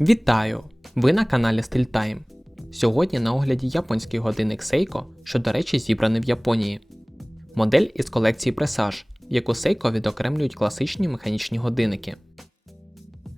Вітаю! Ви на каналі StillTime. Сьогодні на огляді японський годинник Seiko, що, до речі, зібраний в Японії. Модель із колекції Presage, яку Seiko відокремлюють класичні механічні годинники.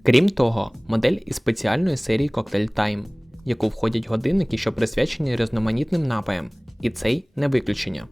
Крім того, модель із спеціальної серії Cocktail Time, в яку входять годинники, що присвячені різноманітним напоям, і цей не виключення.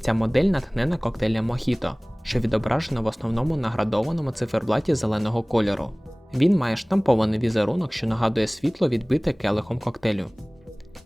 Ця модель натхнена коктейлем Mojito, що відображено в основному наградованому циферблаті зеленого кольору. Він має штампований візерунок, що нагадує світло відбите келихом коктейлю.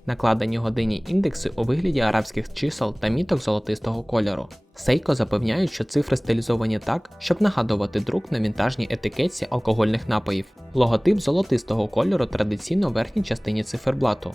Накладені годині індекси у вигляді арабських чисел та міток золотистого кольору. Seiko запевняють, що цифри стилізовані так, щоб нагадувати друк на вінтажній етикетці алкогольних напоїв. Логотип золотистого кольору традиційно в верхній частині циферблату.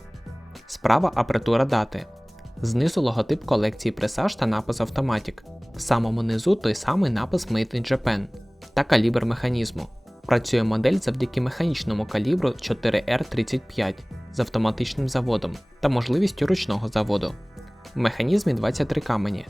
Справа апретура дати. Знизу логотип колекції Presage та напис Automatic. В самому низу той самий напис Made in Japan та калібр механізму. Працює модель завдяки механічному калібру 4R35 з автоматичним заводом та можливістю ручного заводу. В механізмі 23 камені,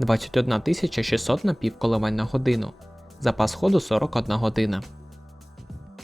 21 600 напівколивань на годину, запас ходу 41 година.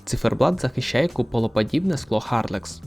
Циферблат захищає куполоподібне скло Harlex.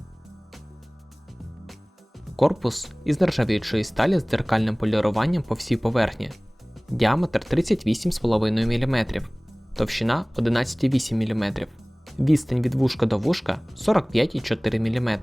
Корпус із нержавіючої сталі з дзеркальним поліруванням по всій поверхні. Діаметр 38,5 мм, товщина 11,8 мм, відстань від вушка до вушка 45,4 мм.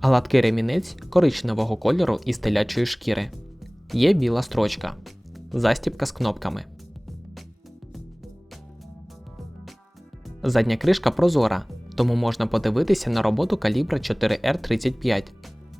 Гладкий ремінець коричневого кольору із телячої шкіри. Є біла строчка. Застібка з кнопками. Задня кришка прозора, тому можна подивитися на роботу калібра 4R35.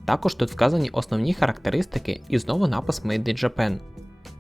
Також тут вказані основні характеристики і знову напис Made in Japan.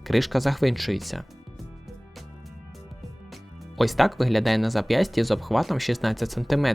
Кришка захвинчується. Ось так виглядає на зап'ясті з обхватом 16 см.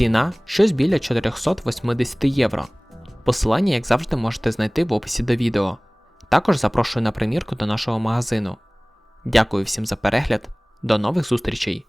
Ціна щось біля 480 євро. Посилання, як завжди, можете знайти в описі до відео. Також запрошую на примірку до нашого магазину. Дякую всім за перегляд, до нових зустрічей!